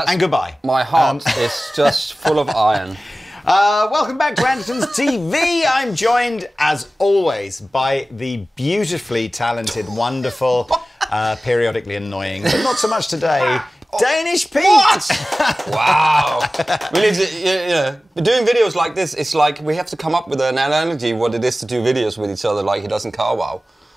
That's- and goodbye. My heart is just full of iron. Uh, welcome back to Andertons TV. I'm joined, as always, by the beautifully talented, wonderful, uh, periodically annoying, but not so much today, Danish Pete. What? Wow. we need to, you know, doing videos like this, it's like we have to come up with an analogy what it is to do videos with each other like he does in Carwow.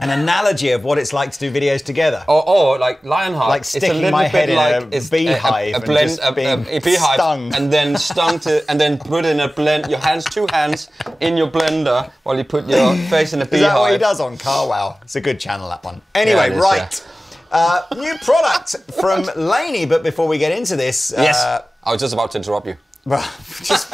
An analogy of what it's like to do videos together. Or, or like Lionheart. Like it's a sticking little my bit head in a like it's beehive a, blend, a, a, being a beehive, stung. and then stung to, and then put in a blend. Your hands, two hands, in your blender while you put your face in a beehive. Is that what he does on Carwow? It's a good channel, that one. Anyway, it is, right. Uh, new product from Laney, but before we get into this, Yes. uh, I was just about to interrupt you. well, just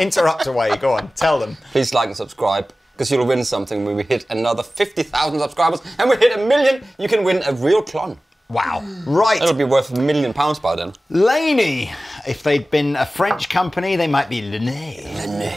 interrupt away. Go on, tell them. Please like and subscribe because you'll win something when we hit another 50,000 subscribers and we hit a million. You can win a real Klon. Wow. Right. It'll be worth a million pounds by then. Laney. If they'd been a French company, they might be Laney.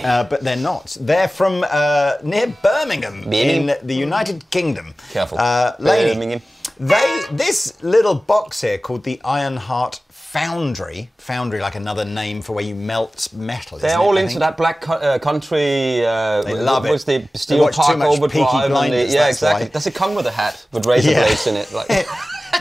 Uh, but they're not. They're from uh, near Birmingham, Birmingham. in the United Kingdom. Careful. Uh, Laney. Birmingham. They this little box here called the Ironheart Foundry. Foundry, like another name for where you melt metal. They're isn't it, all I into that black co- uh, country. Uh, They love what's it. the Steel watch too Park much Peaky Overdrive? the- Blinders, yeah, that's exactly. why. Does it come with a hat with razor Yeah. blades in it? Like,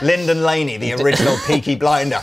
Lyndon Laney, the original Peaky Blinder.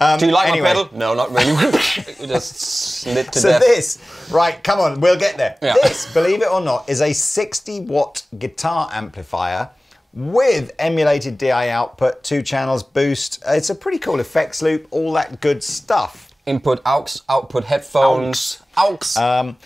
Um, do you like anyway. my pedal? No, not really. Just slit to So death. this, right, come on, we'll get there. Yeah. This, believe it or not, is a 60 watt guitar amplifier with emulated DI output, two channels boost. It's a pretty cool effects loop, all that good stuff. Input aux, output headphones. Aux. Um,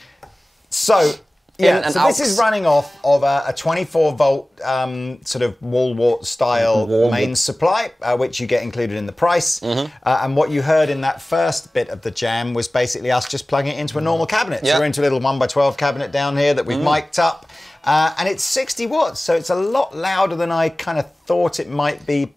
So, yeah, and so this is running off of a, a 24 volt um, sort of wall wart style Wall wart. mains supply, uh, which you get included in the price. Mm-hmm. Uh, and what you heard in that first bit of the jam was basically us just plugging it into a normal cabinet. So Mm. we're into a little 1x12 cabinet down here that we've mic'd up. Uh, and it's 60 watts, so it's a lot louder than I kind of thought it might be.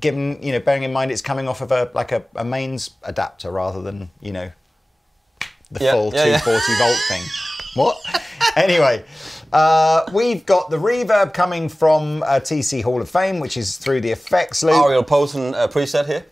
Given you know, bearing in mind it's coming off of a like a, a mains adapter rather than you know the Yeah, full yeah, yeah. 240 volt thing. What? Anyway, uh, we've got the reverb coming from uh, TC Hall of Fame, which is through the effects loop. Ariel Posen uh, preset here.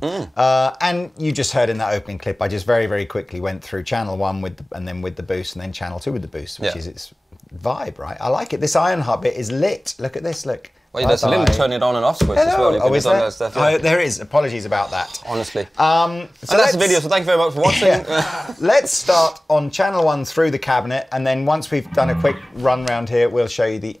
Uh, and you just heard in that opening clip, I just very, very quickly went through channel one with, the, and then with the boost, and then channel two with the boost, which Yeah. is its vibe, right? I like it. This Ironheart bit is lit. Look at this. Look. Wait, there's a little Bye-bye. turn it on and off switch as well. You Oh, is there? that stuff, Oh, there is. Apologies about that. Honestly. Um, so and that's the video, so thank you very much for watching. Yeah. Let's start on channel one through the cabinet, and then once we've done a quick run round here, we'll show you the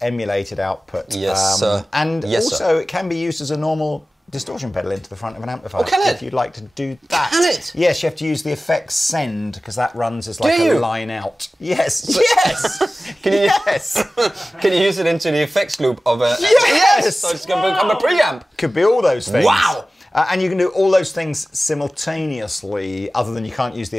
emulated output. Yes, Um, Yes, sir. And Yes, also, sir. it can be used as a normal distortion pedal into the front of an amplifier. Oh, can it? If you'd like to do that. Can it? Yes, you have to use the effects send because that runs as like a line out. Yes. yes. Can you- Yes. Can you use it into the effects loop of a. Yes! So it's going to become a preamp. Could be all those things. Wow. Uh, and you can do all those things simultaneously, other than you can't use the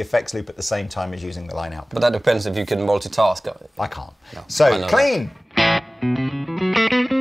effects loop at the same time as using the line out. But that depends if you can multitask. I can't. I so know clean. I'll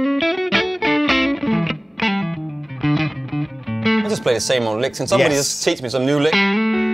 just play the same old licks. Can somebody Yes. just teach me some new licks?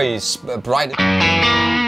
Very bright.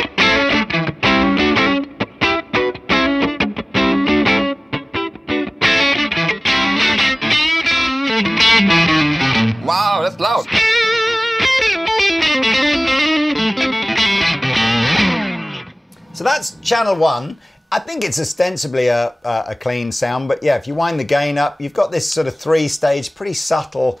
Channel one. I think it's ostensibly a, a, a clean sound, but yeah, if you wind the gain up, you've got this sort of three-stage, pretty subtle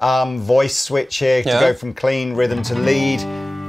um, voice switch here to Yeah. go from clean rhythm to lead.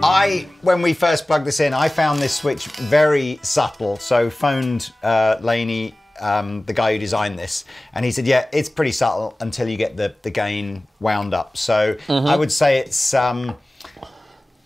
I, when we first plugged this in, I found this switch very subtle, so phoned uh, Laney um, the guy who designed this, and he said, yeah, it's pretty subtle until you get the the gain wound up. So I would say it's. Um,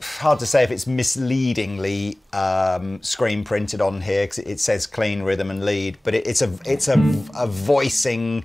hard to say if it's misleadingly um, screen printed on here because it says clean rhythm and lead, but it, it's a it's a, a voicing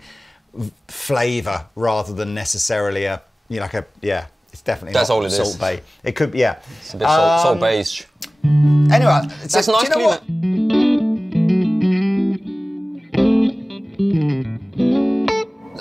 flavor rather than necessarily a you know like a yeah. It's definitely That's all it is. Salt Bay. It could yeah. It's a bit salt, salt Um, based. Anyway, so, That's do nice you know clean. what?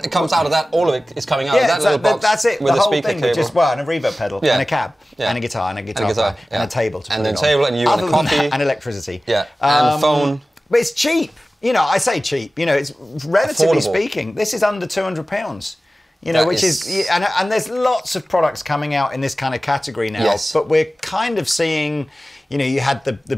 It comes out of that. All of it is coming out of Yeah, that little that- box that's it. with the a whole speaker thing cable. just well, and a reverb pedal, Yeah. and a cab, Yeah. and a guitar, and a guitar, guitar, player, and a table, to And a table, and you and a coffee. that, and electricity. Yeah, and a Um, phone. But it's cheap. You know, I say cheap. You know, it's relatively Affordable. speaking. This is under two hundred pounds. You know, That which is, is- and, and there's lots of products coming out in this kind of category now. Yes. But we're kind of seeing, you know, you had the the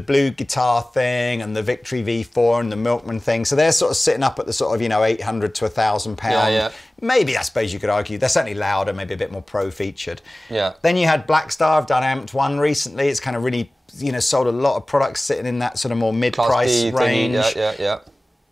Bluguitar thing and the Victory V4 and the Milkman thing. So they're sort of sitting up at the sort of you know eight hundred to thousand pound. Yeah, yeah. Maybe I suppose you could argue they're certainly louder, maybe a bit more pro featured. Yeah. Then you had Blackstar. I've done Amped One recently. It's kind of really you know sold a lot of products sitting in that sort of more mid price range. thingy. Yeah, yeah, yeah.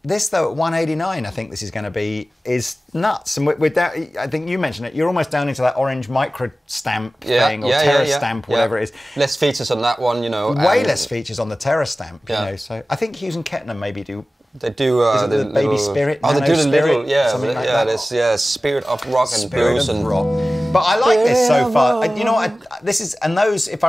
This though at 189, I think this is going to be is nuts. And we're, we're I think you mentioned it. You're almost down into that orange micro stamp Yeah, thing or yeah, Terror yeah, stamp, whatever it is. Less features on that one, you know. Way less features on the Terror stamp, you know. So I think Hughes and Kettner maybe do. They do uh, it the Baby little, Spirit, Oh, they do the Spirit, little, yeah, something the- like yeah. that? Yeah, spirit of rock and Spirit blues and rock. But I like this so far. I- You know what? I, this is and those, if I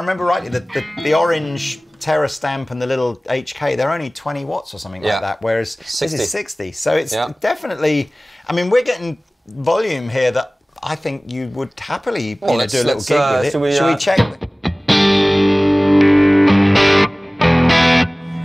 remember rightly, the, the, the orange Terror stamp and the little HK, they're only 20 watts or something Yeah. like that. Whereas this is 60. So it's Yeah. definitely. I mean, we're getting volume here that I think you would happily you Well, know, do a little gig uh, with it. should we, Should we uh, check?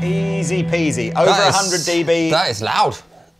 Easy peasy. Over That is- 100 dB. That is loud.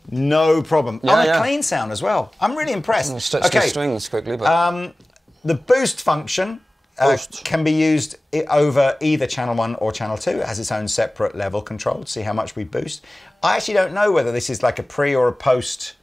no problem. Yeah, On a clean sound as well. I'm really impressed. Stretch the strings quickly, but The boost function uh, can be used over either channel one or channel two. It has its own separate level control to see how much we boost. I actually don't know whether this is like a pre or a post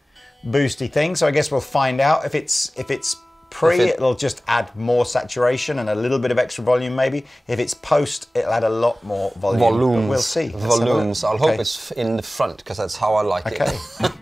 boosty thing, so I guess we'll find out. If it's if it's pre, If it- it, will just add more saturation and a little bit of extra volume, maybe. If it's post, it'll add a lot more volume. but volumes. We'll see. Let's have a look. Volumes. I'll hope it's in the front because that's how I like Okay. it.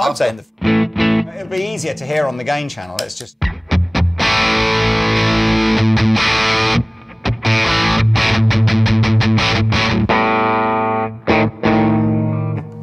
I'm saying the, it'll be easier to hear on the gain channel. Let's just.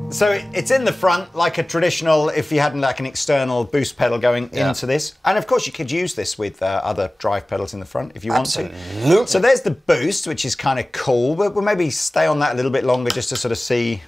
So it's in the front like a traditional, if you hadn't like an external boost pedal going Yeah. into this. And of course, you could use this with uh, other drive pedals in the front if you want to. Absolutely. So there's the boost, which is kind of cool. But we'll maybe stay on that a little bit longer just to sort of see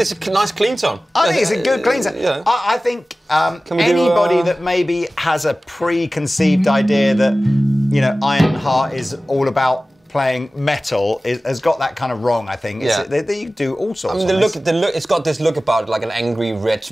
Mean, it's a nice clean tone. I think it's a good clean sound. Yeah. I, I think um, we do, anybody uh, that maybe has a preconceived idea that you know Ironheart is all about playing metal is, has got that kind of wrong. I think. Yeah. they, they do all sorts. I mean, the look, the look, it's got this look about it, like an angry red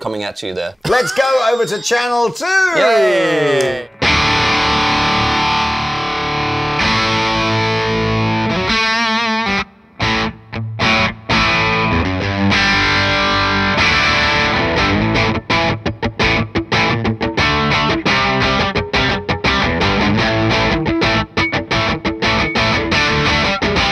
coming at you there. Let's go over to channel two. Yay!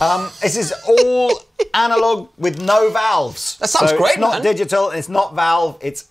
Um, this is all analog with no valves. That sounds So great, It's not man. digital. It's not valve. It's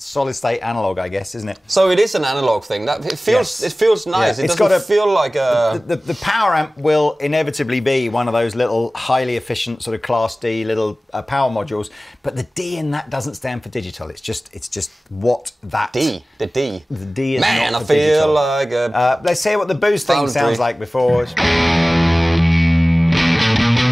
solid state analog, I guess, isn't it? So it is an analog thing. That it feels, Yes. it feels nice. Yeah, It it's doesn't got a- feel like a. the, the power amp will inevitably be one of those little highly efficient sort of class D little uh, power modules, but the D in that doesn't stand for digital. It's just it's just what that D, the D. The D is Man, not I feel digital. like a. Uh, let's hear what the boost thing sounds like before.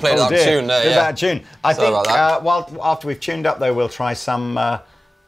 Bit oh out of dear. tune there, yeah. out of tune. I Sorry think about that. uh, while after we've tuned up though, we'll try some uh,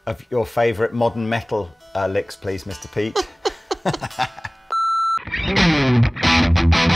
of your favourite modern metal uh, licks, please, Mr. Pete.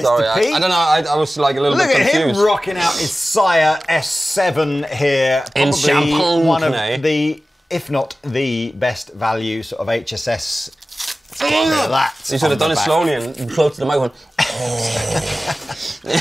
Mr. Sorry, I, Pete. I don't know. I, I was like a little Look bit at confused. him rocking out his Sire S7 here. In champagne, one of eh? the, if not the best value sort of HSS. Look that. You should have done it back. slowly and close to the microphone.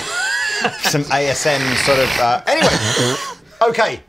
Some ASM sort of. Uh, anyway, okay.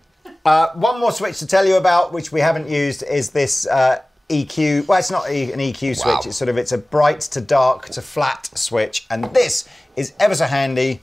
Uh, one more switch to tell you about, which we haven't used, is this uh, EQ. Well, it's not an EQ switch. Wow. It's sort of it's a bright to dark to flat switch, and this is ever so handy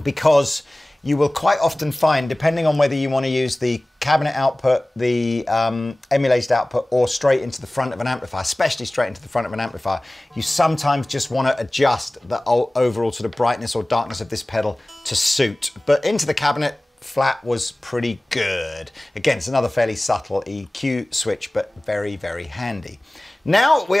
because you will quite often find, depending on whether you want to use the cabinet output, the um, emulated output, or straight into the front of an amplifier, especially straight into the front of an amplifier, you sometimes just want to adjust the overall sort of brightness or darkness of this pedal to suit. But into the cabinet, flat was pretty good. Again, it's another fairly subtle EQ switch, but very, very handy. Now we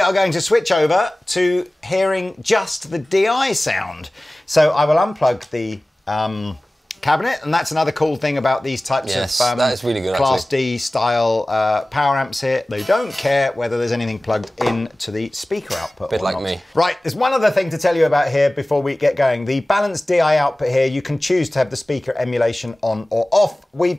are going to switch over to hearing just the DI sound. So I will unplug the um, cabinet, and that's another cool thing about these types Yes, of um, that is really good, Class actually. D style uh, power amps here. They don't care whether there's anything plugged into the speaker output. Bit or like not. me. Right, there's one other thing to tell you about here before we get going. The balanced DI output here, you can choose to have the speaker emulation on or off. We've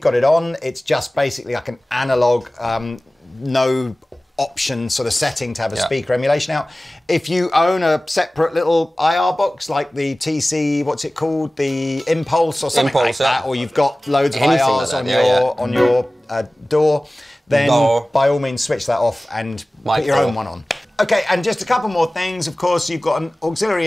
got it on. It's just basically like an analog, um, no option sort of setting to have a Yeah. speaker emulation out. If you own a separate little IR box like the TC, what's it called, the Impulse or something Impulse, like yeah. that, or you've got loads of Anything IRs like on yeah, your on your uh, door, then Door. by all means switch that off and Mic put your own one on. Okay, and just a couple more things. Of course, you've got an auxiliary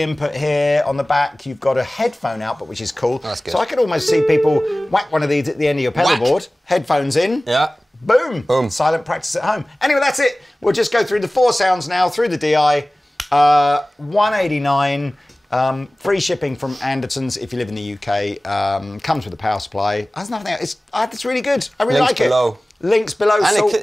input here on the back. You've got a headphone output, which is cool. That's good. So I could almost see people whack one of these at the end of your pedal Whack. board, headphones in. Yeah. Boom. Boom. Silent practice at home. Anyway, that's it. We'll just go through the four sounds now through the DI. Uh, 189. Um, free shipping from Andertons if you live in the UK. Um, comes with a power supply. There's nothing. It's uh, it's really good. I really Links like below. it. Links below. And Salt it,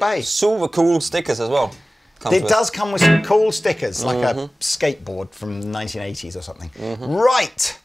Bay. super cool stickers as well. Comes It with. does come with some cool stickers, like Mm-hmm. a skateboard from the 1980s or something. Right.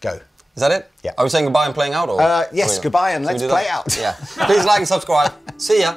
Go. Is that it? Yeah. Are we saying goodbye and playing out? Or? Uh, yes, goodbye and let's play out. Yeah. Please like and subscribe. See ya.